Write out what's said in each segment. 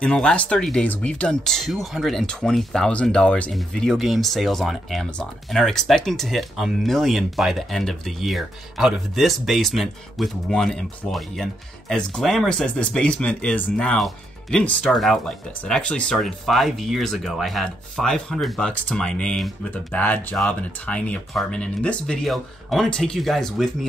In the last 30 days, we've done $220,000 in video game sales on Amazon and are expecting to hit a million by the end of the year out of this basement with one employee. And as glamorous as this basement is now, it didn't start out like this. It actually started five years ago. I had 500 bucks to my name with a bad job in a tiny apartment. And in this video, I wanna take you guys with me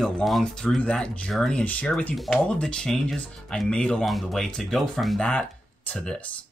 along through that journey and share with you all of the changes I made along the way to go from that to this.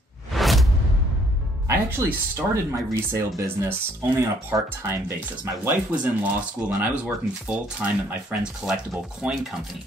I actually started my resale business only on a part-time basis. My wife was in law school and I was working full-time at my friend's collectible coin company.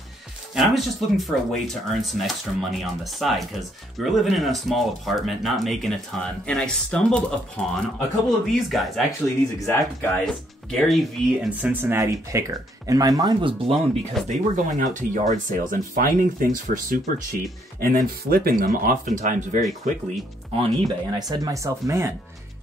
And I was just looking for a way to earn some extra money on the side because we were living in a small apartment, not making a ton. And I stumbled upon a couple of these guys, actually these exact guys, Gary Vee and Cincinnati Picker. And my mind was blown because they were going out to yard sales and finding things for super cheap and then flipping them oftentimes very quickly on eBay. And I said to myself, man,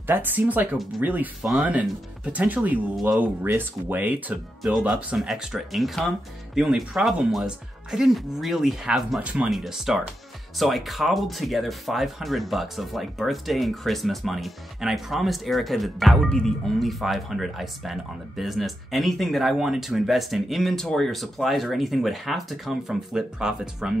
that seems like a really fun and potentially low risk way to build up some extra income. The only problem was I didn't really have much money to start. So I cobbled together 500 bucks of like birthday and Christmas money, and I promised Erica that that would be the only 500 I spend on the business. Anything that I wanted to invest in inventory or supplies or anything would have to come from flip profits from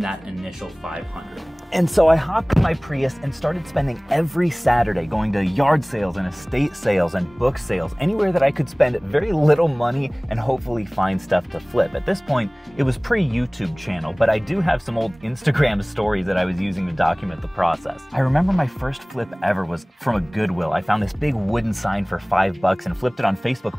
that initial 500. And so I hopped in my Prius and started spending every Saturday going to yard sales and estate sales and book sales, anywhere that I could spend very little money and hopefully find stuff to flip. At this point, it was pre-YouTube channel, but I do have some old Instagram stories that I was using to document the process. I remember my first flip ever was from a Goodwill. I found this big wooden sign for five bucks and flipped it on Facebook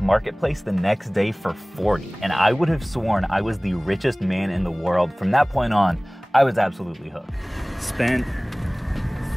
Marketplace the next day for 40. And I would have sworn I was the richest man in the world. From that point on, I was absolutely hooked. Spent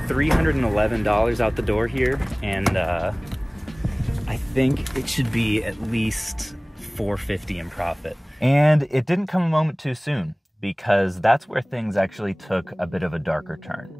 $311 out the door here, and uh, I think it should be at least 450 in profit. And it didn't come a moment too soon because that's where things actually took a bit of a darker turn.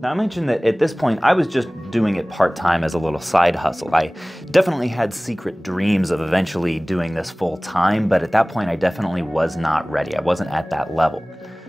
Now, I mentioned that at this point I was just doing it part time as a little side hustle. I definitely had secret dreams of eventually doing this full time, but at that point I definitely was not ready. I wasn't at that level,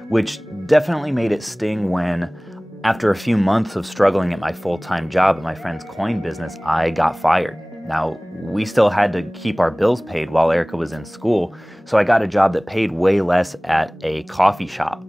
which definitely made it sting when, after a few months of struggling at my full time job at my friend's coin business, I got fired. Now, we still had to keep our bills paid while Erica was in school, so I got a job that paid way less at a coffee shop.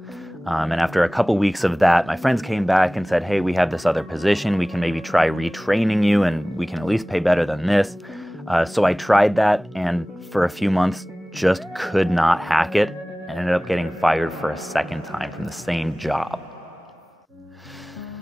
Um, and after a couple weeks of that, my friends came back and said, Hey, we have this other position. We can maybe try retraining you, and we can at least pay better than this. Uh, so I tried that, and for a few months, just could not hack it, and ended up getting fired for a second time from the same job.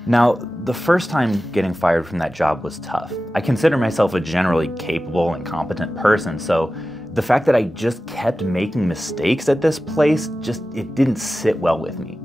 Now, the first time getting fired from that job was tough. I consider myself a generally capable and competent person, so the fact that I just kept making mistakes at this place just it didn't sit well with me.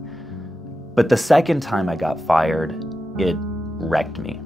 But the second time I got fired, it wrecked me.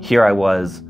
Here I was,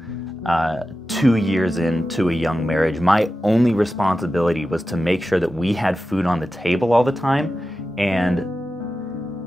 uh, two years into a young marriage. My only responsibility was to make sure that we had food on the table all the time and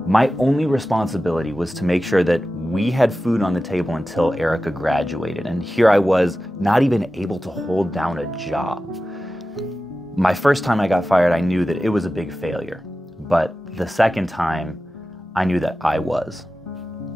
my only responsibility was to make sure that we had food on the table until Erica graduated. And here I was, not even able to hold down a job. My first time I got fired, I knew that it was a big failure. But the second time, I knew that I was.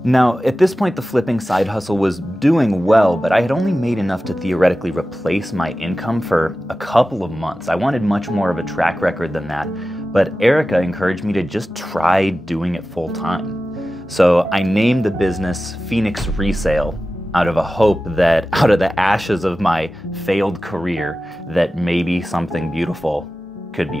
Now, at this point, the flipping side hustle was doing well, but I had only made enough to theoretically replace my income for a couple of months. I wanted much more of a track record than that, but Erica encouraged me to just try doing it full time. So I named the business Phoenix Resale out of a hope that out of the ashes of my failed career that maybe something beautiful could be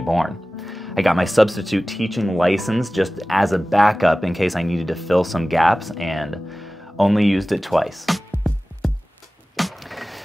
born. I got my substitute teaching license just as a backup in case I needed to fill some gaps and only used it twice.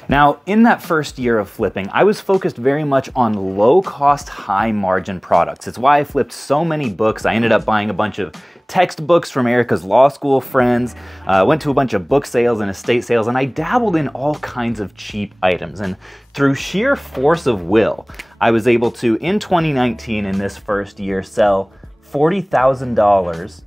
Now, in that first year of flipping, I was focused very much on low cost, high margin products. It's why I flipped so many books. I ended up buying a bunch of textbooks from Erica's law school friends, uh, went to a bunch of book sales and estate sales, and I dabbled in all kinds of cheap items. And through sheer force of will, I was able to, in 2019, in this first year, sell $40,000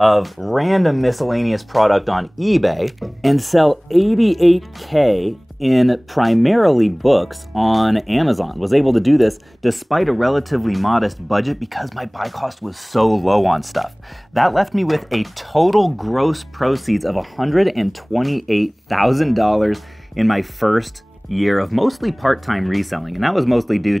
of random miscellaneous product on eBay and sell 88K in primarily books on Amazon. Was able to do this despite a relatively modest budget because my buy cost was so low on stuff. That left me with a total gross proceeds of $128,000 in my first year of mostly part-time reselling. And that was mostly due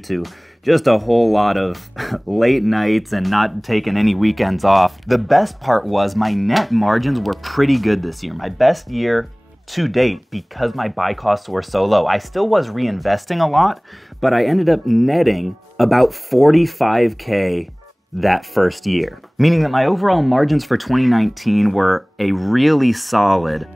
to just a whole lot of late nights and not taking any weekends off. The best part was my net margins were pretty good this year. My best year to date because my buy costs were so low. I still was reinvesting a lot, but I ended up netting about 45K that first year, meaning that my overall margins for 2019 were a really solid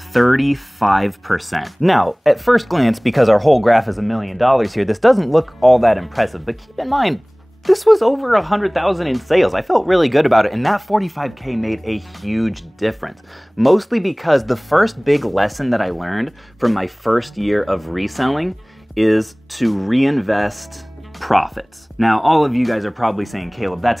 35%. Now, at first glance, because our whole graph is a million dollars here, this doesn't look all that impressive, but keep in mind, this was over a 100,000 in sales. I felt really good about it, and that 45K made a huge difference. Mostly because the first big lesson that I learned from my first year of reselling is to reinvest profits. Now, all of you guys are probably saying, Caleb, that's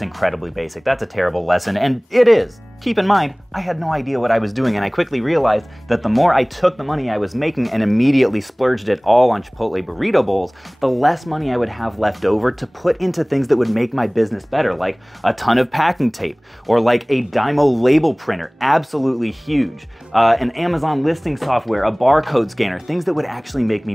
incredibly basic. That's a terrible lesson, and it is. Keep in mind, I had no idea what I was doing, and I quickly realized that the more I took the money I was making and immediately splurged it all on Chipotle burrito bowls, the less money I would have left over to put into things that would make my business better, like a ton of packing tape, or like a Dymo label printer, absolutely huge, uh, an Amazon listing software, a barcode scanner, things that would actually make me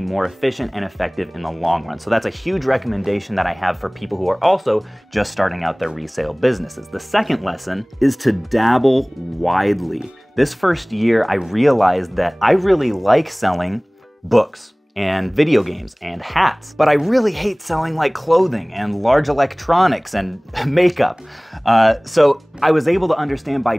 more efficient and effective in the long run. So that's a huge recommendation that I have for people who are also just starting out their resale businesses. The second lesson is to dabble dabble widely. This first year, I realized that I really like selling books and video games and hats, but I really hate selling like clothing and large electronics and makeup. Uh, so I was able to understand by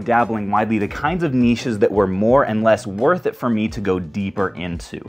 dabbling widely the kinds of niches that were more and less worth it for me to go deeper into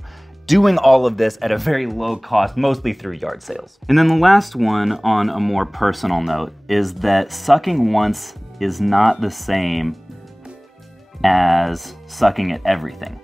doing all of this at a very low cost, mostly through yard sales. And then the last one on a more personal note is that sucking once is not the same as sucking at everything,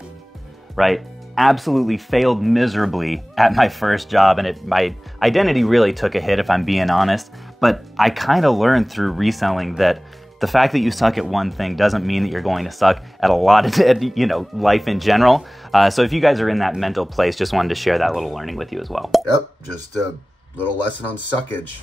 right? Absolutely failed miserably at my first job, and it, my identity really took a hit, if I'm being honest. But I kind of learned through reselling that the fact that you suck at one thing doesn't mean that you're going to suck at a lot of you know life in general. Uh, so if you guys are in that mental place, just wanted to share that little learning with you as well. Yep, just a little lesson on suckage.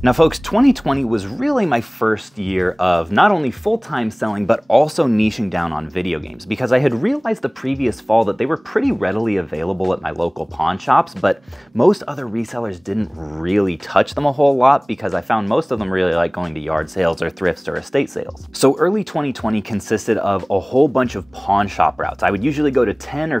Now folks, 2020 was really my first year of not only full-time selling, but also niching down on video games because I had realized the previous fall that they were pretty readily available at my local pawn shops, but most other resellers didn't really touch them a whole lot because I found most of them really like going to yard sales or thrifts or estate sales. So early 2020 consisted of a whole bunch of pawn shop routes. I would usually go to 10 or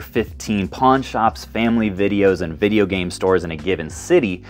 15 pawn shops, family videos, and video game stores in a given city,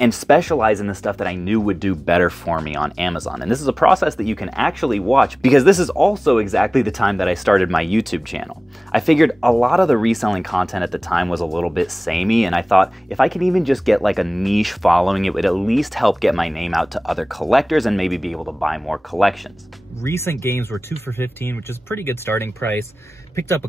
and specialize in the stuff that I knew would do better for me on Amazon. And this is a process that you can actually watch because this is also exactly the time that I started my YouTube channel. I figured a lot of the reselling content at the time was a little bit samey and I thought if I could even just get like a niche following, it would at least help get my name out to other collectors and maybe be able to buy more collections. Recent games were two for 15, which is pretty good starting price. Picked up a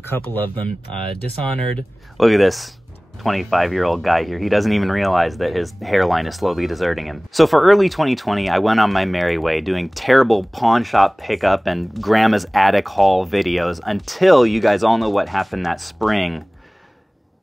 couple of them, uh, Dishonored. Look at this. 25 year old guy here. He doesn't even realize that his hairline is slowly deserting him. So for early 2020, I went on my merry way doing terrible pawn shop pickup and grandma's attic haul videos until you guys all know what happened that spring.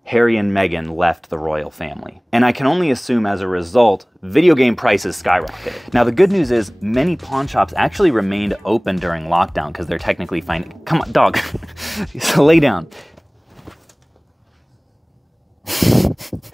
Harry and Meghan left the royal family. And I can only assume as a result, video game prices skyrocketed. Now the good news is many pawn shops actually remained open during lockdown because they're technically fine. Come on, dog, so lay down.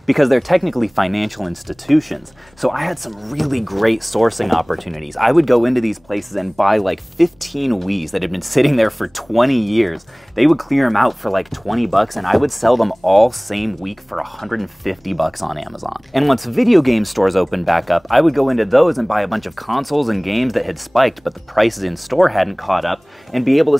Because they're technically financial institutions. So I had some really great sourcing opportunities. I would go into these places and buy like 15 Wii's that had been sitting there for 20 years. They would clear them out for like 20 bucks and I would sell them all same week for 150 bucks on Amazon. And once video game stores opened back up, I would go into those and buy a bunch of consoles and games that had spiked but the prices in store hadn't caught up and be able to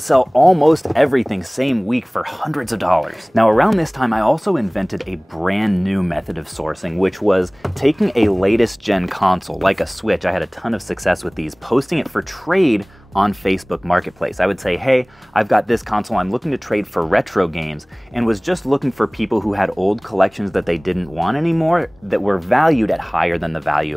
sell almost everything same week for hundreds of dollars. Now around this time I also invented a brand new method method of sourcing, which was taking a latest gen console, like a Switch. I had a ton of success with these, posting it for trade on Facebook Marketplace. I would say, hey, I've got this console, I'm looking to trade for retro games, and was just looking for people who had old collections that they didn't want anymore that were valued at higher than the value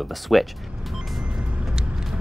of a Switch.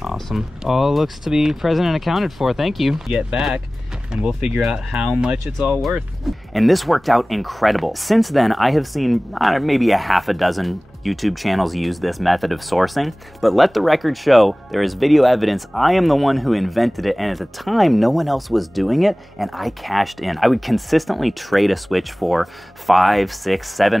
Awesome. All looks to be present and accounted for. Thank you. Get back and we'll figure out how much it's all worth. and this worked out incredible. Since then, I have seen maybe a half a dozen YouTube channels use this method of sourcing, but let the record show there is video evidence I am the one who invented it, and at the time, no one else was doing it, and I cashed in. I would consistently trade a Switch for five, six, seven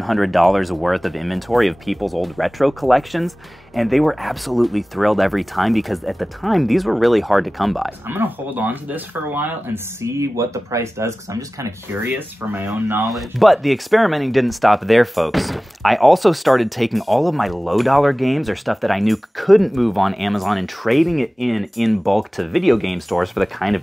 hundred dollars worth of inventory of people's old retro collections, and they were absolutely thrilled every time because at the time these were really hard to come by. I'm gonna hold on to this for a while and see what the price does because I'm just kind of curious for my own knowledge. But the experimenting didn't stop there, folks. I also started taking all of my low dollar games or stuff that I knew couldn't move on Amazon and trading it in in bulk to video game stores for the kind of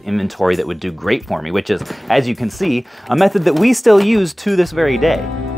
inventory that would do great for me, which is, as you can see, a method that we still use to this very day.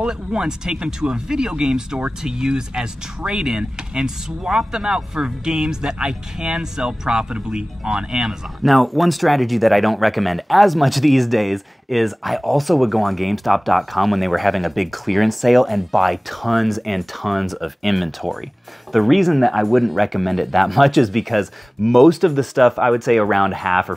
All at once take them to a video game store to use as trade-in and swap them out for games that I can sell profitably on Amazon. Now, one strategy that I don't recommend as much these days is I also would go on GameStop.com when they were having a big clearance sale and buy tons and tons of inventory. The reason that I wouldn't recommend it that much is because most of the stuff, I would say around half or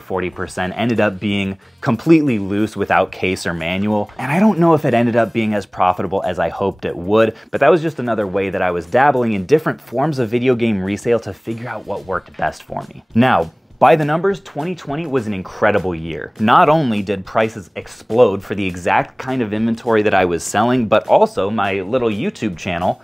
40%, ended up being completely loose without case or manual. And I don't know if it ended up being as profitable as I hoped it would, but that was just another way that I was dabbling in different forms of video game resale to figure out what worked best for me. Now, by the numbers, 2020 was an incredible year. Not only did prices explode for the exact kind of inventory that I was selling, but also my little YouTube channel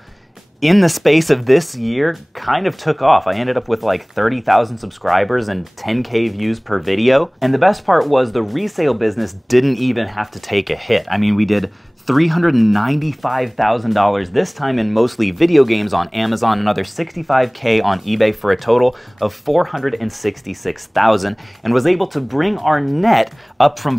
in the space of this year kind of took off. I ended up with like 30,000 subscribers and 10K views per video. And the best part was the resale business didn't even have to take a hit. I mean, we did $395,000 this time in mostly video games on Amazon, another 65K on eBay for a total of 466,000 and was able to bring our net up from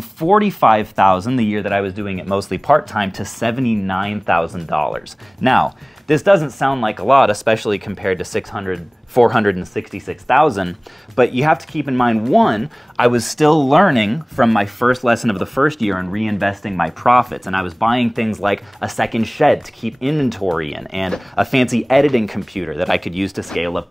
45,000 the year that I was doing it mostly part-time to $79,000. Now, this doesn't sound like a lot, especially compared to 600 466,000. But you have to keep in mind one, I was still learning from my first lesson of the first year and reinvesting my profits. And I was buying things like a second shed to keep inventory in and a fancy editing computer that I could use to scale up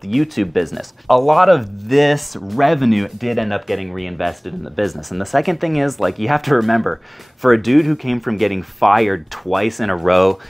the YouTube business. A lot of this revenue did end up getting reinvested in the business. And the second thing is like you have to remember for a dude who came from getting fired twice in a row,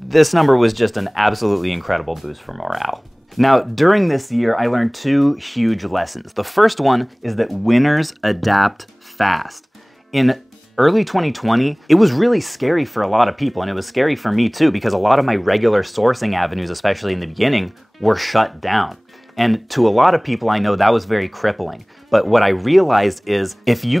this number was just an absolutely incredible boost for morale. Now, during this year, I learned two huge lessons. The first one is that winners adapt fast. In early 2020, it was really scary for a lot of people, and it was scary for me too, because a lot of my regular sourcing avenues, especially in the beginning, were shut down. And to a lot of people, I know that was very crippling. But what I realized is if you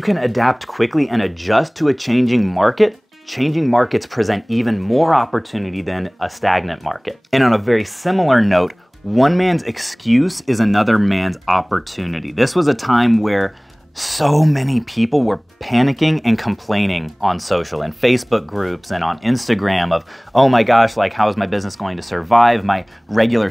can adapt quickly and adjust to a changing market, changing markets present even more opportunity than a stagnant market. And on a very similar note, one man's excuse is another man's opportunity. This was a time where so many people were panicking and complaining on social and Facebook groups and on Instagram of, oh my gosh, like how is my business going to survive? My regular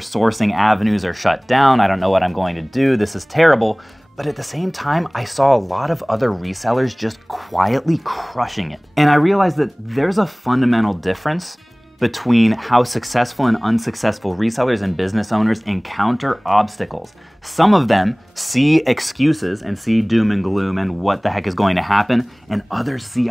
sourcing avenues are shut down. I don't know what I'm going to do. This is terrible. But at the same time, I saw a lot of other resellers just quietly crushing it. And I realized that there's a fundamental difference between how successful and unsuccessful resellers and business owners encounter obstacles. Some of them see excuses and see doom and gloom and what the heck is going to happen, and others see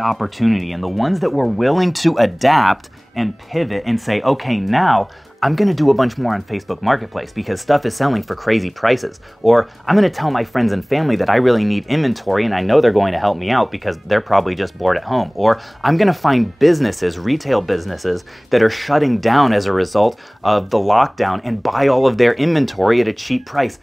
opportunity. And the ones that were willing to adapt and pivot and say, okay, now I'm gonna do a bunch more on Facebook Marketplace because stuff is selling for crazy prices. Or I'm gonna tell my friends and family that I really need inventory and I know they're going to help me out because they're probably just bored at home. Or I'm gonna find businesses, retail businesses, that are shutting down as a result of the lockdown and buy all of their inventory at a cheap price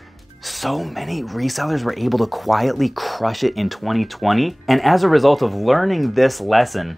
so many resellers were able to quietly crush it in 2020. And as a result of learning this lesson,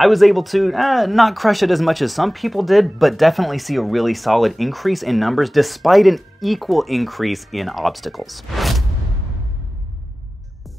I was able to eh, not crush it as much as some people did, but definitely see a really solid increase in numbers despite an equal increase in obstacles.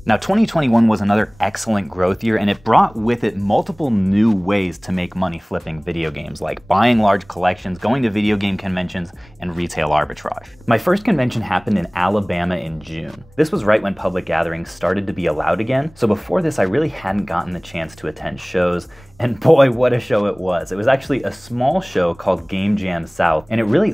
Now, 2021 was another excellent growth year, and it brought with it multiple new ways to make money flipping video games, like buying large collections, going to video game conventions, and retail arbitrage. My first convention happened in Alabama in June. This was right when public gatherings started to be allowed again, so before this, I really hadn't gotten the chance to attend shows And boy, what a show it was. It was actually a small show called Game Jam South, and it really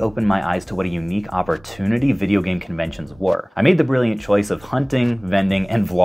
opened my eyes to what a unique opportunity video game conventions were. I made the brilliant choice of hunting, vending, and vlogging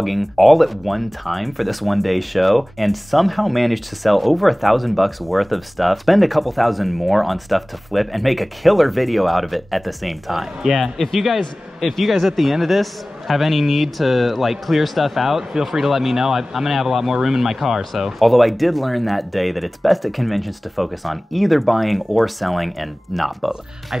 all at one time for this one day show, and somehow managed to sell over a thousand bucks worth of stuff, spend a couple thousand more on stuff to flip, and make a killer video out of it at the same time. Yeah, if you guys if you guys at the end of this have any need to like clear stuff out, feel free to let me know. I, am gonna have a lot more room in my car, so. Although I did learn that day that it's best at conventions to focus on either buying or selling and not both. I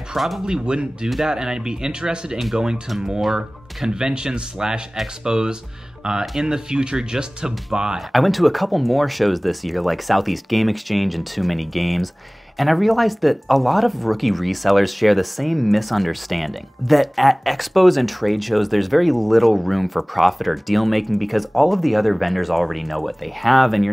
probably wouldn't do that and I'd be interested in going to more conventions slash expos uh, in the future just to buy. I went to a couple more shows this year like Southeast Game Exchange and Too Many Games and I realized that a lot of rookie resellers share the same misunderstanding that at expos and trade shows, there's very little room for profit or deal making because all of the other vendors already know what they have and you're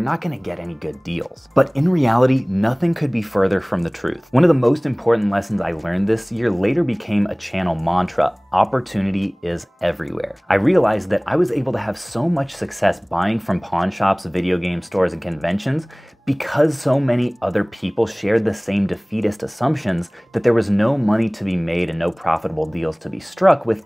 not going to get any good deals. But in reality, nothing could be further from the truth. One of the most important lessons I learned this year later became a channel mantra opportunity is everywhere. I realized that I was able to have so much success buying from pawn shops, video game stores, and conventions because so many other people shared the same defeatist assumptions that there was no money to be made and no profitable deals to be struck with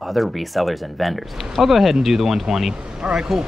other resellers and vendors. I'll go ahead and do the 120. All right, cool.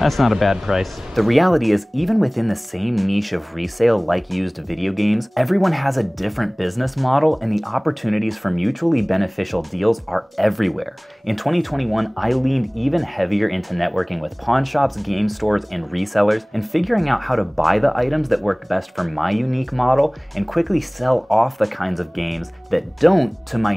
That's not a bad price. The reality is, even within the same niche of resale like used video games, everyone has a different business model and the opportunities for mutually beneficial deals are everywhere. In 2021, I leaned even heavier into networking with pawn shops, game stores, and resellers and figuring out how to buy the items that work best for my unique model and quickly sell off the kinds of games that don't to my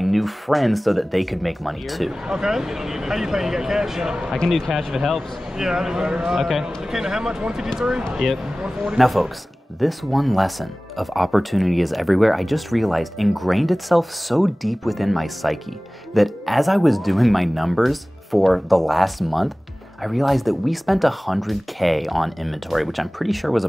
new friends so that they could make money too. Okay. How you paying? You got cash? I can do cash if it helps. Yeah, I do. Uh, okay. Depending how much? 153? Yep. 140? Now, folks, this one lesson of opportunity is everywhere, I just realized ingrained itself so deep within my psyche that as I was doing my numbers for the last month, I realized that we spent 100K on inventory, which I'm pretty sure was a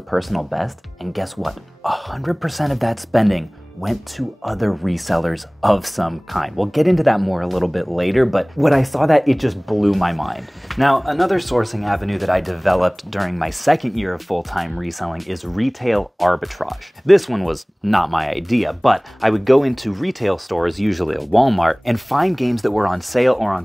personal best. And guess what? 100% of that spending went to other resellers of some kind. We'll get into that more a little bit later, but when I saw that, it just blew my mind. Now, another sourcing avenue that I developed during my second year of full-time reselling is retail arbitrage. This one was not my idea, but I would go into retail stores, usually a Walmart, and find games that were on sale or on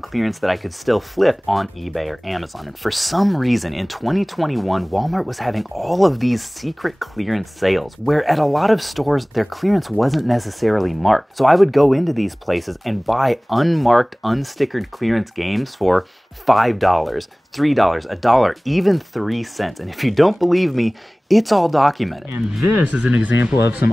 clearance that I could still flip on eBay or Amazon. And for some reason, in 2021, Walmart was having all of these secret clearance sales, where at a lot of stores, their clearance wasn't necessarily marked. So I would go into these places and buy unmarked, unstickered clearance games for $5, $3, a dollar, even 3 cents. And if you don't believe me, it's all documented. And this is an example of some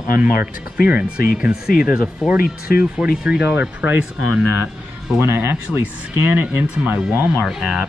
unmarked clearance. So you can see there's a $42, $43 price on that. But when I actually scan it into my Walmart app,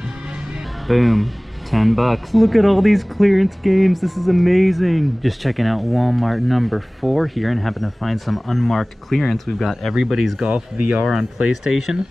boom, 10 bucks. Look at all these clearance games. This is amazing. Just checking out Walmart number four here and happen to find some unmarked clearance. We've got Everybody's Golf VR on PlayStation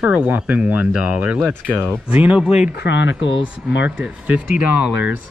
for a whopping $1. Let's go. Xenoblade Chronicles marked at $50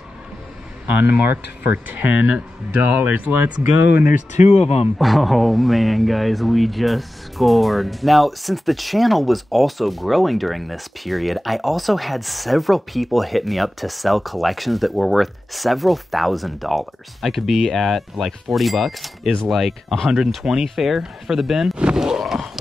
unmarked for $10. Let's go, and there's two of them. Oh man, guys, we just scored. Now, since the channel was also growing during this period, I also had several people hit me up to sell collections that were worth several thousand dollars. I could be at like 40 bucks, is like 120 fair for the bin. Whoa.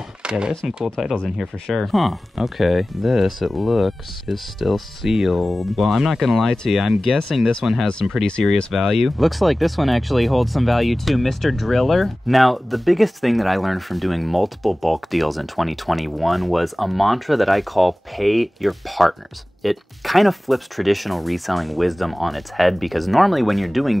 Yeah, there's some cool titles in here for sure. Huh. Okay, this, it looks, is still sealed. Well, I'm not gonna lie to you. I'm guessing this one has some pretty serious value. Looks like this one actually holds some value too. Mr. Driller. Now, the biggest thing that I learned from doing multiple bulk deals in 2021 was a mantra that I call pay your partners. It kind of flips traditional reselling wisdom on its head because normally when you're doing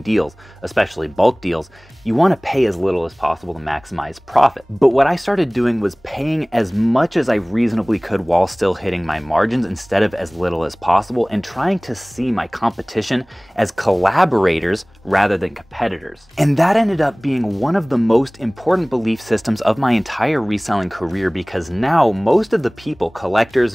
deals, especially bulk deals, you want to pay as little as possible to maximize profit. But what I started doing was paying as much as I reasonably could while still hitting my margins instead of as little as possible and trying to see my competition as collaborators rather than competitors. And that ended up being one of the most important belief systems of my entire reselling career because now most of the people, collectors,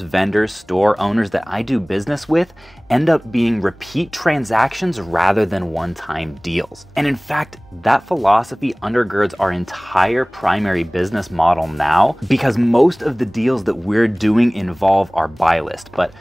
vendors, store owners that I do business with end up being repeat transactions rather than one-time deals. And in fact, that philosophy undergirds our entire primary business model now because most of the deals that we're doing involve our buy list. But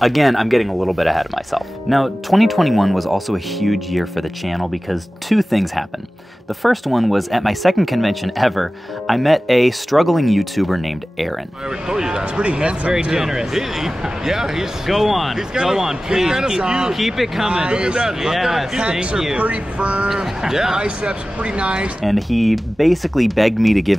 again, I'm getting a little bit ahead of myself. Now, 2021 was also a huge year for the channel because two things happened. The first one was at my second convention ever, I met a struggling YouTuber named Aaron. I already told you that. Pretty handsome. Very too. generous. He, he, yeah, he's. Go on, He's kinda- go on, please. Keep, keep it coming. Look at that. He's Yes, kinda thank Pecs are you. pretty firm. Yeah. Biceps pretty nice. and he basically begged me to give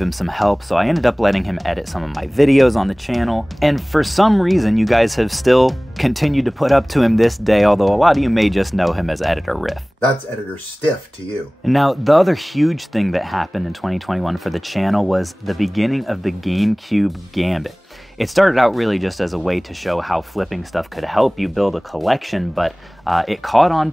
him some help, so I ended up letting him edit some of my videos on the channel. And for some reason, you guys have still continued to put up to him this day, although a lot of you may just know him as Editor Riff. That's editor stiff to you. Now, the other huge thing that happened in 2021 for the channel was the beginning of the GameCube Gambit. It started out really just as a way to show how flipping stuff could help you build a collection, but uh, it caught on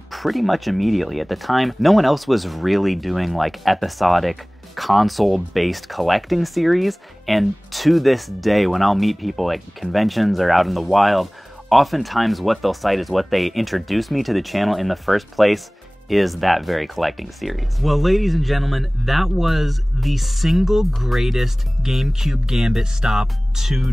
pretty much immediately. At the time, no one else was really doing like episodic console based collecting series. And to this day, when I'll meet people at conventions or out in the wild, oftentimes what they'll cite is what they introduced me to the channel in the first place is that very collecting series. Well, ladies and gentlemen, that was the single greatest GameCube Gambit stop to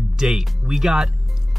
date. We got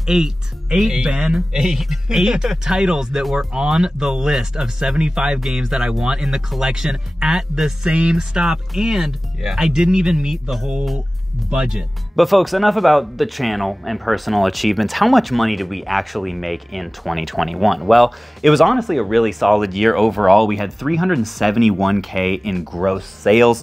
eight, eight, Eight. Ben, Eight. eight titles that were on the list of 75 games that I want in the collection at the same stop, and Yeah. I didn't even meet the whole budget. But folks, enough about the channel and personal achievements. How much money did we actually make in 2021? Well, it was honestly a really solid year overall. We had 371k in gross sales,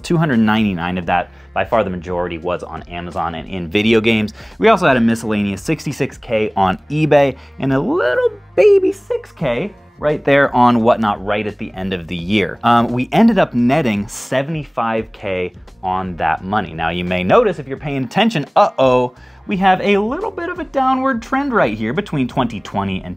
299 of that by far the majority was on Amazon and in video games. We also had a miscellaneous 66k on eBay and a little baby 6k right there on whatnot right at the end of the year. Um, we ended up netting 75k on that money. Now you may notice if you're paying attention, uh-oh, we have a little bit of a downward trend right here between 2020 and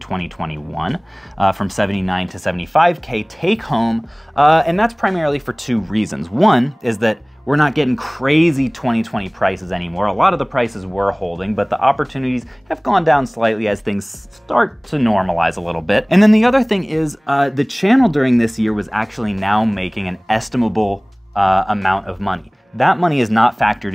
2021 uh, from 79 to 75k take home. Uh, and that's primarily for two reasons. One is that we're not getting crazy 2020 prices anymore. A lot of the prices were holding, but the opportunities have gone down slightly as things start to normalize a little bit. And then the other thing is uh, the channel during this year was actually now making an estimable uh, amount of money. That money is not factored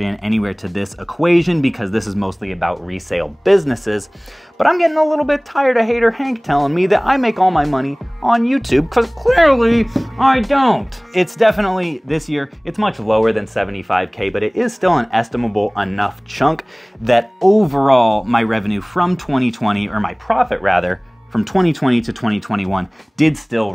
in anywhere to this equation because this is mostly about resale businesses. But I'm getting a little bit tired of Hater Hank telling me that I make all my money on YouTube because clearly I don't. It's definitely this year, it's much lower than 75K, but it is still an estimable enough chunk that overall my revenue from 2020, or my profit rather, from 2020 to 2021 did still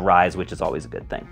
rise, which is always a good thing.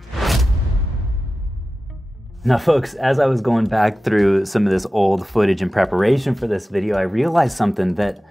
Now folks, as I was going back through some of this old footage in preparation for this video, I realized something that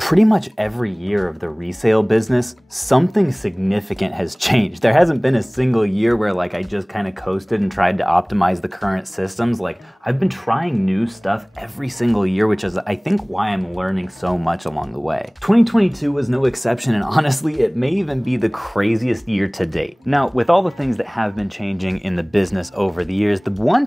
pretty much every year of the resale business, something significant has changed. There hasn't been a single year where like I just kind of coasted and tried to optimize the current systems. Like I've been trying new stuff every single year, which is I think why I'm learning so much along the way. 2022 was no exception and honestly, it may even be the craziest year to date. Now, with all the things that have been changing in the business over the years, the one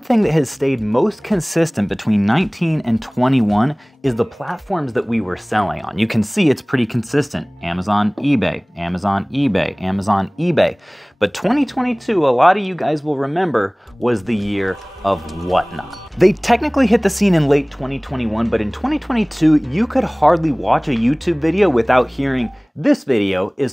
thing that has stayed most consistent between 19 and 21 is the platforms that we were selling on. You can see it's pretty consistent. Amazon, eBay, Amazon, eBay, Amazon, eBay. But 2022, a lot of you guys will remember, was the year of Whatnot. They technically hit the scene in late 2021, but in 2022, you could hardly watch a YouTube video without hearing this video is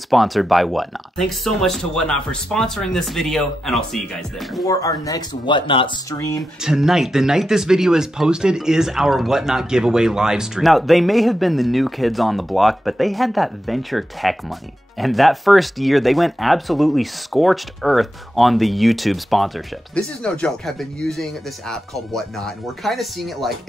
sponsored by Whatnot. Thanks so much to Whatnot for sponsoring this video, and I'll see you guys there. For our next Whatnot stream, tonight, the night this video is posted, is our Whatnot giveaway live stream. Now, they may have been the new kids on the block, but they had that venture tech money. And that first year, they went absolutely scorched earth on the YouTube sponsorships. This is no joke. Have been using this app called Whatnot, and we're kind of seeing it like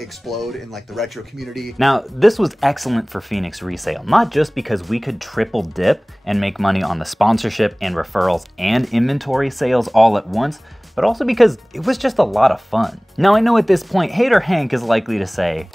explode in like the retro community. Now, this was excellent for Phoenix Resale, not just because we could triple dip and make money on the sponsorship and referrals and inventory sales all at once, but also because it was just a lot of fun. Now, I know at this point, Hater Hank is likely to say,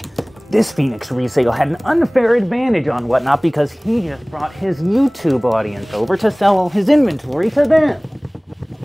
this Phoenix resale had an unfair advantage on Whatnot because he just brought his YouTube audience over to sell all his inventory to them.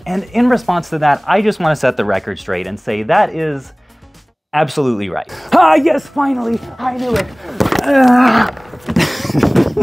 And in response to that, I just want to set the record straight and say that is absolutely right. Ah, yes, finally, I knew it. Ah.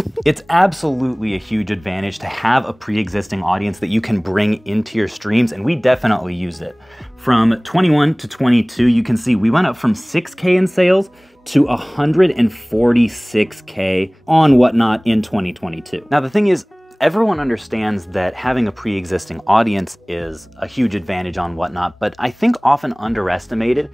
It's absolutely a huge advantage to have a pre-existing audience that you can bring into your streams, and we definitely use it. From 21 to 22, you can see we went up from 6K in sales to 146K on Whatnot in 2022. Now, the thing is, everyone understands that having a pre-existing audience is a huge advantage on whatnot, but I think often underestimated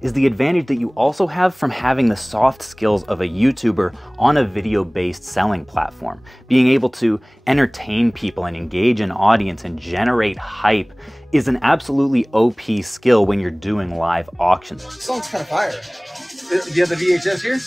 is the advantage that you also have from having the soft skills of a YouTuber on a video-based selling platform. Being able to entertain people and engage an audience and generate hype is an absolutely OP skill when you're doing live auctions. This song's kind of fire. Do you have the VHS here?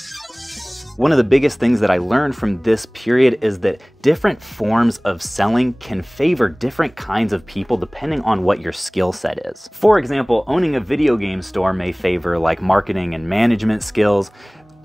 One of the biggest things that I learned from this period is that different forms of selling can favor different kinds of people depending on what your skill set is. For example, owning a video game store may favor like marketing and management skills,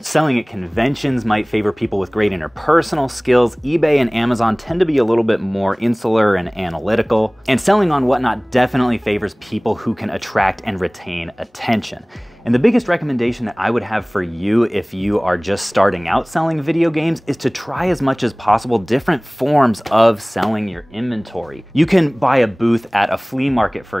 Selling at conventions might favor people with great interpersonal skills. eBay and Amazon tend to be a little bit more insular and analytical. And selling on Whatnot definitely favors people who can attract and retain attention. And the biggest recommendation that I would have for you if you are just starting out selling video games is to try as much as possible different forms of selling your inventory. You can buy a booth at a flea market, for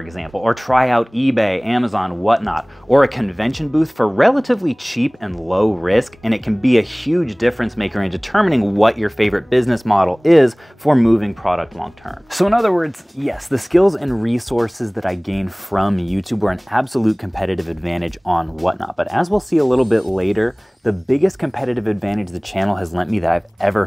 example, or try out eBay, Amazon, whatnot, or a convention booth for relatively cheap and low risk, and it can be a huge difference maker in determining what your favorite business model is for moving product long term. So in other words, yes, the skills and resources that I gained from YouTube were an absolute competitive advantage on whatnot. But as we'll see a little bit later, the biggest competitive advantage the channel has lent me that I've ever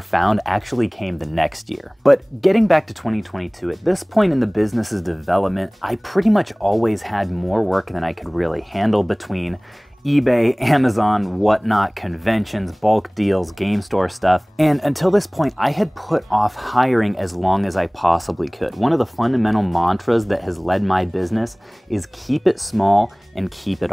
found actually came the next year. But getting back to 2022, at this point in the business's development, I pretty much always had more work than I could really handle between eBay, Amazon, whatnot, conventions, bulk deals, game store stuff. And until this point, I had put off hiring as long as I possibly could. One of the fundamental mantras that has led my business is keep it small and keep it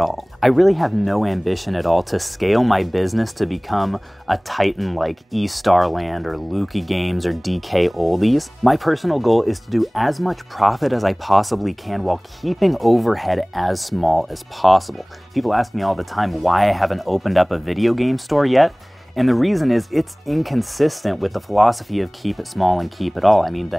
all. I really have no ambition at all to scale my business to become a titan like eStarland or Luki Games or DK Oldies. My personal goal is to do as much profit as I possibly can while keeping overhead as small as possible. People ask me all the time why I haven't opened up a video game store yet. And the reason is it's inconsistent with the philosophy of keep it small and keep it all. I mean, the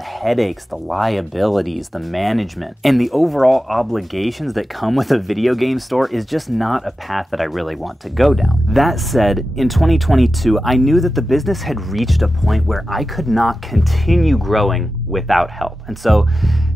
headaches, the liabilities, the management, and the overall obligations that come with a video game store is just not a path that I really want to go down. That said, in 2022, I knew that the business had reached a point where I could not continue growing without help. And so,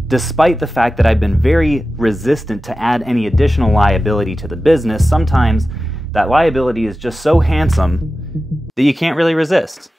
despite the fact that I've been very resistant to add any additional liability to the business, sometimes that liability is just so handsome that you can't really resist.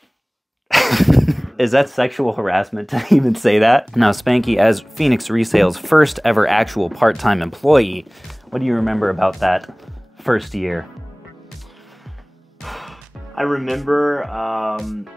is that sexual harassment to even say that? Now, Spanky, as Phoenix Resale's first ever actual part time employee, what do you remember about that first year? I remember um,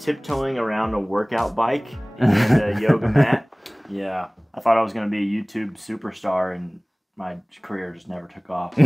tiptoeing around a workout bike and a yoga mat. Yeah, I thought I was going to be a YouTube superstar, and my career just never took off.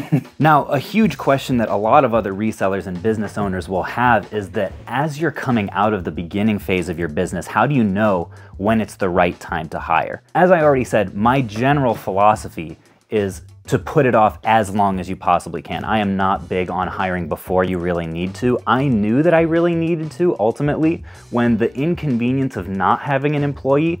now, a huge question that a lot of other resellers and business owners will have is that as you're coming out of the beginning phase of your business, how do you know when it's the right time to hire? As I already said, my general philosophy is to put it off as long as you possibly can. I am not big on hiring before you really need to. I knew that I really needed to ultimately when the inconvenience of not having an employee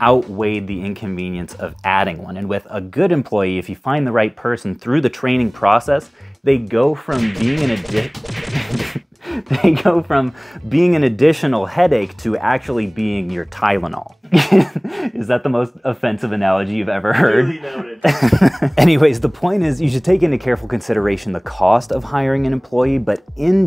outweighed the inconvenience of adding one. And with a good employee, if you find the right person through the training process, they go from being an addict. they go from being an additional headache to actually being your Tylenol. is that the most offensive analogy you've ever heard? Anyways, the point is you should take into careful consideration the cost of hiring an employee, but in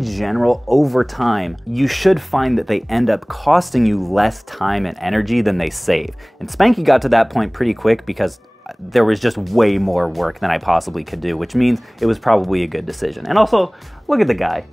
general, over time, you should find that they end up costing you less time and energy than they save. And Spanky got to that point pretty quick because there was just way more work than I possibly could do, which means it was probably a good decision. And also, look at the guy.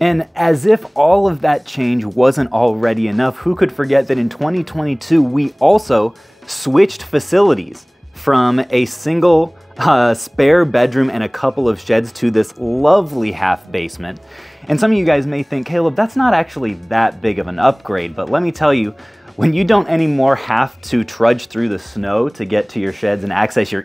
And as if all of that change wasn't already enough, who could forget that in 2022 we also switched facilities from a single a spare bedroom, and a couple of sheds to this lovely half basement. And some of you guys may think, Caleb, that's not actually that big of an upgrade, but let me tell you, when you don't anymore have to trudge through the snow to get to your sheds and access your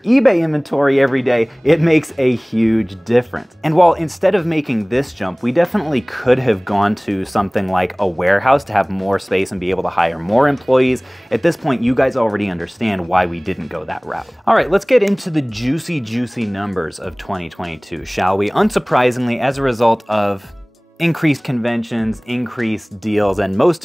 eBay inventory every day, it makes a huge difference. And while instead of making this jump, we definitely could have gone to something like a warehouse to have more space and be able to hire more employees, at this point, you guys already understand why we didn't go that route. All right, let's get into the juicy, juicy numbers of 2022, shall we? Unsurprisingly, as a result of increased conventions, increased deals, and most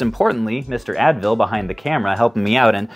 importantly, Mr. Advil behind the camera helping me out and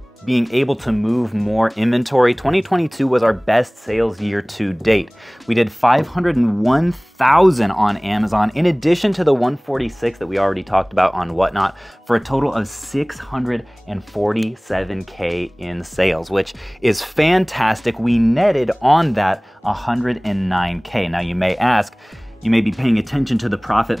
being able to move more inventory. 2022 was our best sales year to date. We did 501,000 on Amazon in addition to the 146 that we already talked about on Whatnot for a total of 647K in sales, which is fantastic. We netted on that 109K. Now you may ask, you may be paying attention to the profit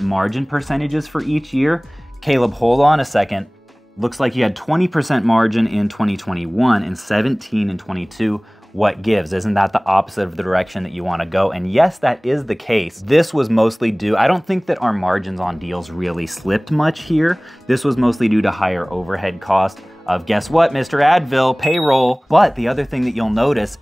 margin percentages for each year. Caleb, hold on a second. Looks like you had 20% margin in 2021 and 17 in 22 what gives? Isn't that the opposite of the direction that you want to go? And yes, that is the case. This was mostly due, I don't think that our margins on deals really slipped much here. This was mostly due to higher overhead cost of guess what, Mr. Advil, payroll. But the other thing that you'll notice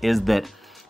is that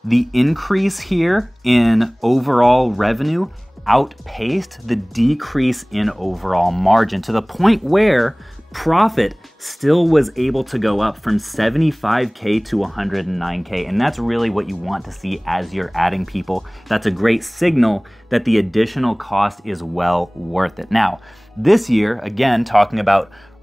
the increase here in overall revenue outpaced the decrease in overall margin to the point where profit still was able to go up from 75K to 109K. And that's really what you want to see as you're adding people. That's a great signal that the additional cost is well worth it. Now, this year, again, talking about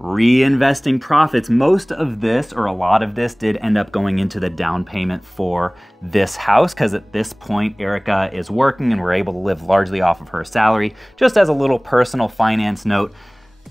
reinvesting profits, most of this or a lot of this did end up going into the down payment for this house because at this point, Erica is working and we're able to live largely off of her salary. Just as a little personal finance note,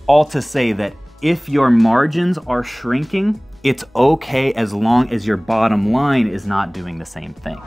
all to say that if your margins are shrinking, it's okay as long as your bottom line is not doing the same thing.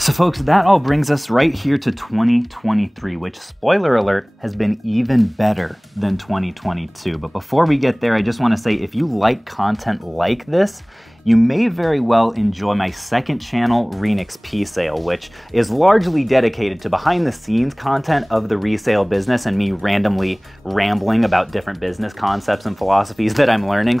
So folks, that all brings us right here to 2023, which spoiler alert has been even better than 2022. But before we get there, I just wanna say if you like content like this, you may very well enjoy my second channel, Renix Pesale, which is largely dedicated to behind the scenes content of the resale business and me randomly rambling about different business concepts and philosophies that I'm learning.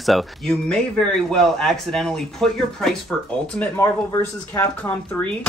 So You may very well accidentally put your price for Ultimate Marvel vs. Capcom 3,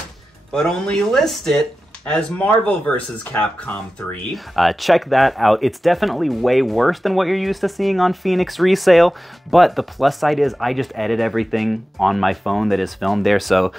but only list it as Marvel vs. Capcom 3. Uh, check that out. It's definitely way worse than what you're used to seeing on Phoenix Resale, but the plus side is I just edit everything on my phone that is filmed there, so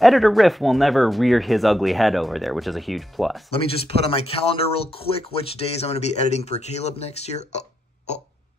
Editor Riff will never rear his ugly head over there, which is a huge plus. Let me just put on my calendar real quick which days I'm going to be editing for Caleb next year. Oh, oh,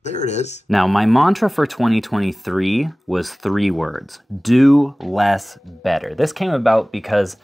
there it is. Now, my mantra for 2023 was three words do less better. This came about because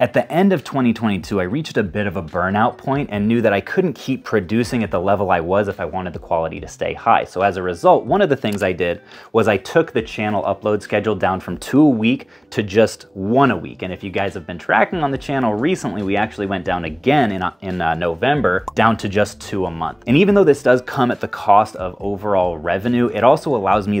at the end of 2022, I reached a bit of a burnout point and knew that I couldn't keep producing at the level I was if I wanted the quality to stay high. So as a result, one of the things I did was I took the channel upload schedule down from two a week to just one a week. And if you guys have been tracking on the channel recently, we actually went down again in, in uh, November down to just two a month. And even though this does come at the cost of overall revenue, it also allows me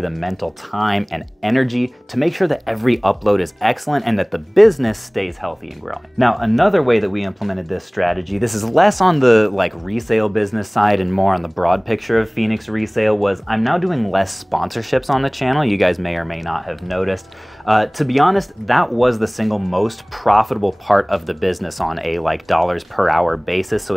the mental time and energy to make sure that every upload is excellent and that the business stays healthy and growing. Now, another way that we implemented this strategy, this is less on the like resale business side and more on the broad picture of Phoenix resale was I'm now doing less sponsorships on the channel. You guys may or may not have noticed. Uh, to be honest, that was the single most profitable part of the business on a like dollars per hour basis. So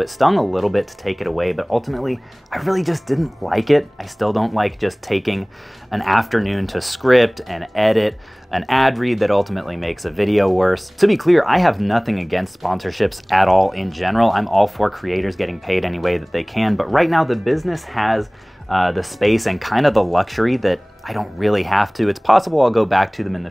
it stung a little bit to take it away, but ultimately I really just didn't like it. I still don't like just taking an afternoon to script and edit an ad read that ultimately makes a video worse. To be clear, I have nothing against sponsorships at all in general. I'm all for creators getting paid any way that they can, but right now the business has uh, the space and kind of the luxury that I don't really have to. It's possible I'll go back to them in the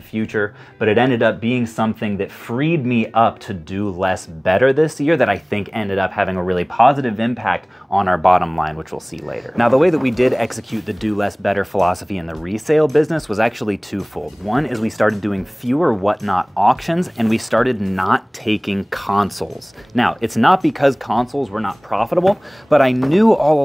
future, but it ended up being something that freed me up to do less better this year that I think ended up having a really positive impact on our bottom line, which we'll see later. Now, the way that we did execute the do less better philosophy in the resale business was actually twofold. One is we started doing fewer whatnot auctions and we started not taking consoles. Now, it's not because consoles were not profitable, but I knew all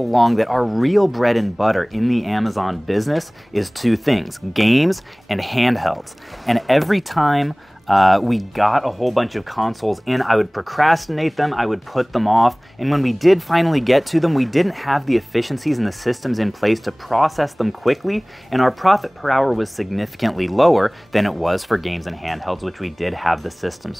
along that our real bread and butter in the Amazon business is two things games and handhelds. And every time uh, we got a whole bunch of consoles in. I would procrastinate them, I would put them off, and when we did finally get to them, we didn't have the efficiencies and the systems in place to process them quickly, and our profit per hour was significantly lower than it was for games and handhelds, which we did have the systems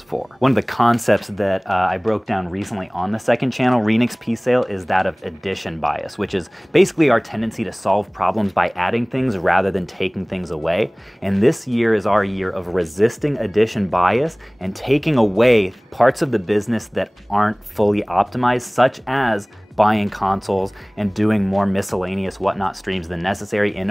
for. One of the concepts that uh, I broke down recently on the second channel, Renix Pesale, is that of addition bias, which is basically our tendency to solve problems by adding things rather than taking things away. And this year is our year of resisting addition bias and taking away parts of the business that aren't fully optimized, such as buying consoles and doing more miscellaneous whatnot streams than necessary in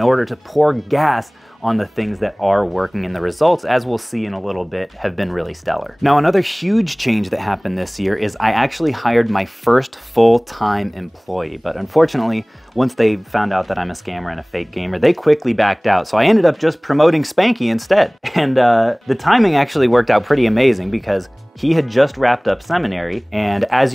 order to pour gas on the things that are working and the results, as we'll see in a little bit, have been really stellar. Now, another huge change that happened this year is I actually hired my first full-time employee, but unfortunately, once they found out that I'm a scammer and a fake gamer, they quickly backed out. So I ended up just promoting Spanky instead. And uh, the timing actually worked out pretty amazing because he had just wrapped up seminary, and as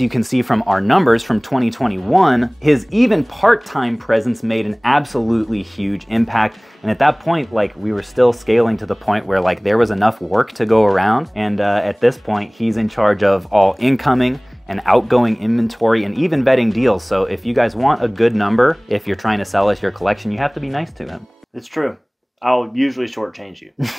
you can see from our numbers from 2021, his even part-time presence made an absolutely huge impact. And at that point, like we were still scaling to the point where like there was enough work to go around. And uh, at this point, he's in charge of all incoming and outgoing inventory and even vetting deals. So if you guys want a good number, if you're trying to sell us your collection, you have to be nice to him. It's true. I'll usually shortchange you.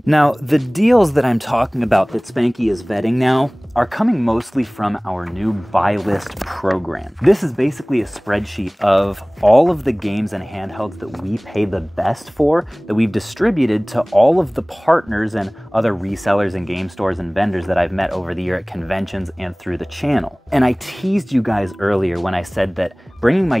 now, the deals that I'm talking about that Spanky is vetting now are coming mostly from our new buy list program. This is basically a spreadsheet of all of the games and handhelds that we pay the best for that we've distributed to all of the partners and other resellers and game stores and vendors that I've met over the year at conventions and through the channel. And I teased you guys earlier when I said that bringing my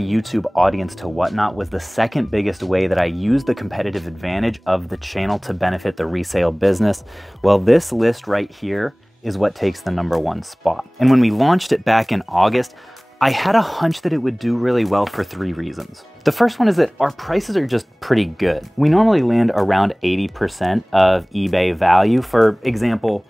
YouTube audience to Whatnot was the second biggest way that I used the competitive advantage of the channel to benefit the resale business. Well, this list right here is what takes the number one spot. And when we launched it back in August, I had a hunch that it would do really well for three reasons. The first one is that our prices are just pretty good. We normally land around 80% of eBay value. For example,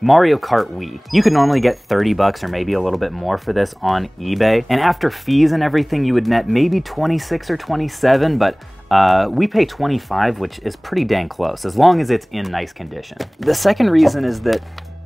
Mario Kart Wii. You could normally get 30 bucks or maybe a little bit more for this on eBay. And after fees and everything, you would net maybe 26 or 27, but uh, we pay 25, which is pretty dang close, as long as it's in nice condition. The second reason is that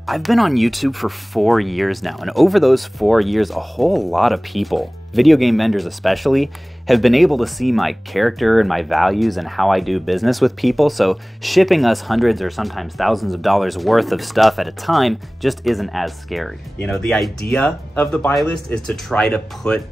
I've been on YouTube for four years now, and over those four years, a whole lot of people, video game vendors especially, have been able to see my character and my values and how I do business with people, so shipping us hundreds or sometimes thousands of dollars worth of stuff at a time just isn't as scary. You know, the idea of the buy list is to try to put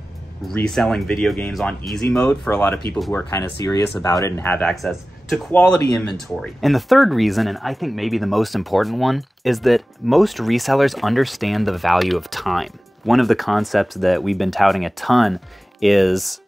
reselling video games on easy mode for a lot of people who are kind of serious about it and have access to quality inventory. And the third reason, and I think maybe the most important one, is that most resellers understand the value of time. One of the concepts that we've been touting a ton is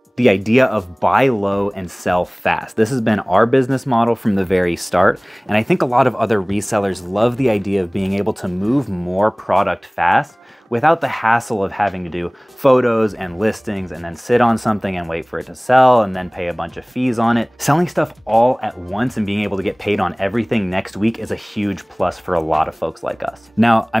the idea of buy low and sell fast. This has been our business model from the very start. And I think a lot of other resellers love the idea of being able to move more product fast without the hassle of having to do photos and listings and then sit on something and wait for it to sell and then pay a bunch of fees on it. Selling stuff all at once and being able to get paid on everything next week is a huge plus for a lot of folks like us. Now, I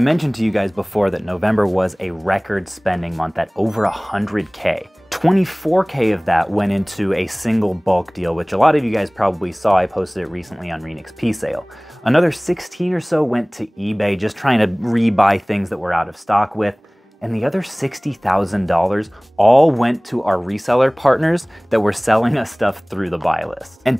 mentioned to you guys before that November was a record spending month at over 100K. 24K of that went into a single bulk deal, which a lot of you guys probably saw. I posted it recently on Renix Pesale. Another 16 or so went to eBay, just trying to rebuy things that were out of stock with. And the other $60,000 all went to our reseller partners that were selling us stuff through the buy list. And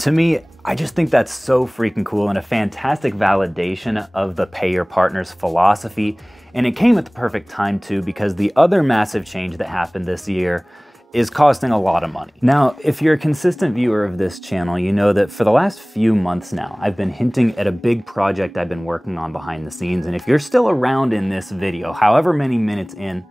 to me, I just think that's so freaking cool and a fantastic validation of the pay your partners philosophy. And it came at the perfect time too, because the other massive change that happened this year is costing a lot of money. Now, if you're a consistent viewer of this channel, you know that for the last few months now, I've been hinting at a big project I've been working on behind the scenes. And if you're still around in this video, however many minutes in,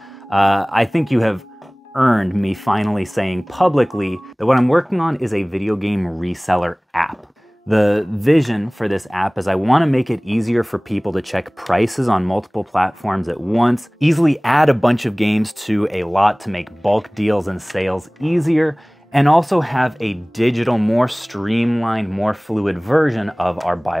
uh, I think you have earned me finally saying publicly that what I'm working on is a video game reseller app. The vision for this app is I want to make it easier for people to check prices on multiple platforms at once, easily add a bunch of games to a lot to make bulk deals and sales easier, and also have a digital, more streamlined, more fluid version of our buy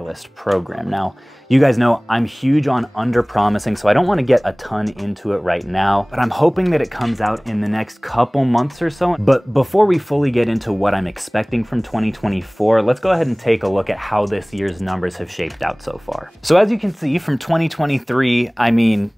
list program. Now, you guys know I'm huge on under promising, so I don't wanna get a ton into it right now, but I'm hoping that it comes out in the next couple months or so. But before we fully get into what I'm expecting from 2024, let's go ahead and take a look at how this year's numbers have shaped out so far. So as you can see from 2023, I mean,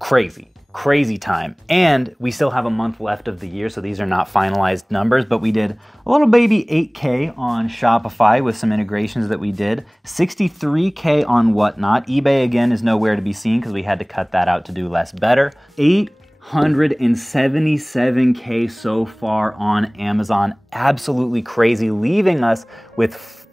crazy crazy time. And we still have a month left of the year, so these are not finalized numbers, but we did a little baby 8K on Shopify with some integrations that we did, 63K on Whatnot. eBay again is nowhere to be seen because we had to cut that out to do less better. 877K so far on Amazon. Absolutely crazy, leaving us with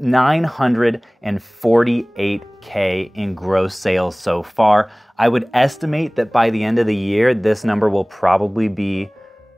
948K in gross sales so far. I would estimate that by the end of the year, this number will probably be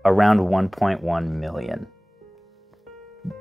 around 1.1 million.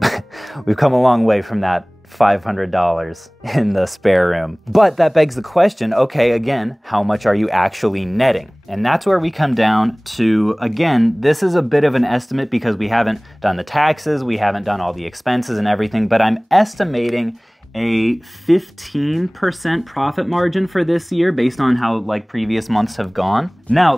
We've come a long way from that $500 in the spare room. But that begs the question, okay, again, how much are you actually netting? And that's where we come down to, again, this is a bit of an estimate because we haven't done the taxes, we haven't done all the expenses and everything, but I'm estimating a 15% profit margin for this year based on how like previous months have gone. Now,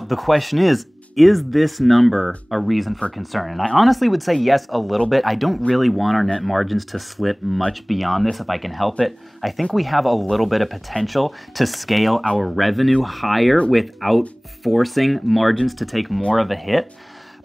the question is, is this number a reason for concern? And I honestly would say yes, a little bit. I don't really want our net margins to slip much beyond this if I can help it. I think we have a little bit of potential to scale our revenue higher without forcing margins to take more of a hit.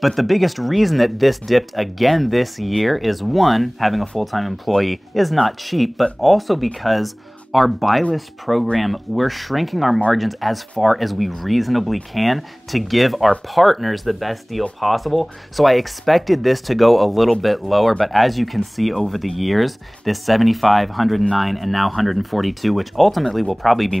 But the biggest reason that this dipped again this year is one, having a full-time employee is not cheap, but also because our buy list program, we're shrinking our margins as far as we reasonably can to give our partners the best deal possible. So I expected this to go a little bit lower, but as you can see over the years, this 75, 109, and now 142, which ultimately will probably be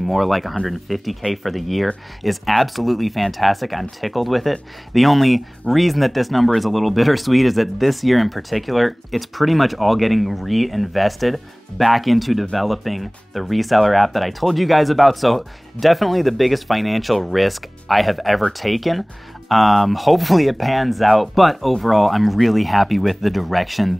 more like 150K for the year, is absolutely fantastic. I'm tickled with it. The only reason that this number is a little bittersweet is that this year in particular, it's pretty much all getting reinvested back into developing the reseller app that I told you guys about. So definitely the biggest financial risk I have ever taken. Um, hopefully it pans out, but overall, I'm really happy with the direction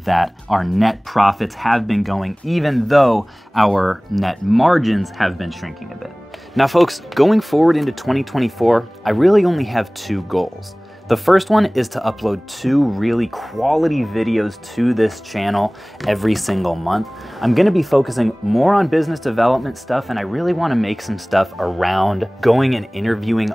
that our net profits have been going, even though our net margins have been shrinking a bit. Now folks, going forward into 2024, I really only have two goals. The first one is to upload two really quality videos to this channel every single month. I'm gonna be focusing more on business development stuff and I really wanna make some stuff around going and interviewing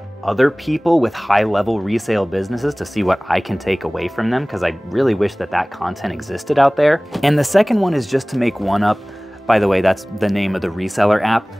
other people with high level resale businesses to see what I can take away from them because I really wish that that content existed out there. And the second one is just to make OneUp. By the way, that's the name of the reseller app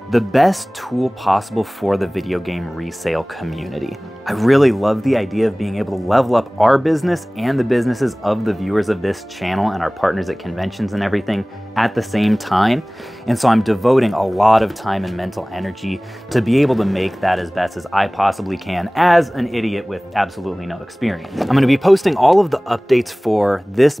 the best tool possible for the video game resale community. I really love the idea of being able to level up our business and the businesses of the viewers of this channel and our partners at conventions and everything at the same time. And so I'm devoting a lot of time and mental energy to be able to make that as best as I possibly can as an idiot with absolutely no experience. I'm gonna be posting all of the updates for this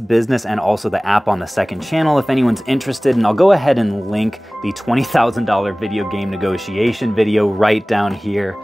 business and also the app on the second channel if anyone's interested. And I'll go ahead and link the $20,000 video game negotiation video right down here.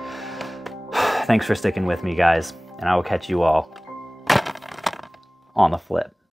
Thanks for sticking with me, guys, and I will catch you all on the flip.